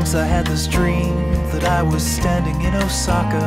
Once I had this dream that I was standing in Osaka.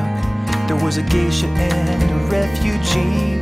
There was a geisha and a refugee.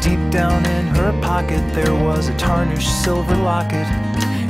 Deep down in her pocket, there was a tarnished silver locket,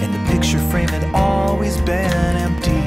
and the picture frame had always been empty.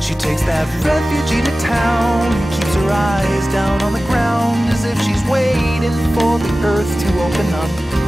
She takes that refugee to town, keeps her eyes down on the ground as if she's waiting for the earth to open up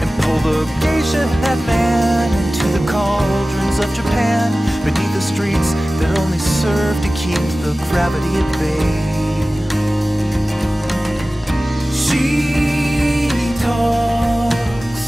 and pull the geisha hat man beneath the streets that only serve to keep the gravity at bay. She talks,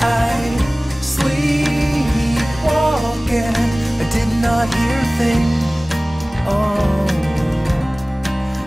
I sleep walking. I did not hear a thing. Oh,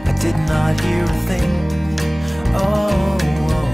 I did not hear a thing. Oh. oh, oh.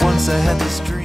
Once I had this dream